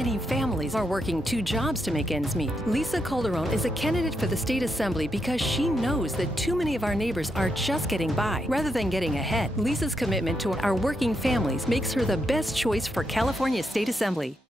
many families are working two jobs to make ends meet. Lisa Calderon is a candidate for the state assembly because she knows that too many of our neighbors are just getting by rather than getting ahead. Lisa's commitment to our working families makes her the best choice for California State Assembly.